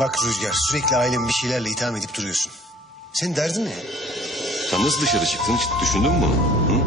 Bak Rüzgar sürekli ailemi bir şeylerle itham edip duruyorsun. Senin derdin ne? Sen nasıl dışarı çıktın hiç düşündün mü bunu? Hı?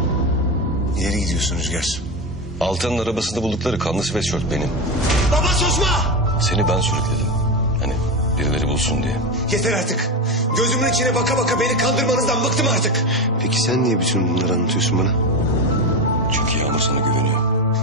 Nereye gidiyorsun Rüzgar? Altan'ın arabasında buldukları kanlı sweatshirt benim. Baba susma! Seni ben sürükledim. Hani birileri bulsun diye. Yeter artık. Gözümün içine baka baka beni kandırmanızdan bıktım artık. Peki sen niye bütün bunları anlatıyorsun bana? Çünkü Yağmur sana güveniyor.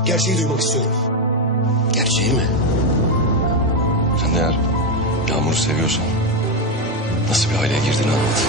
Gerçeği duymak istiyorum. Gerçeği mi? Sen eğer Yağmur'u seviyorsan nasıl bir aileye girdiğini anlat.